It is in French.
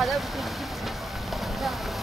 sera là, vous pouvez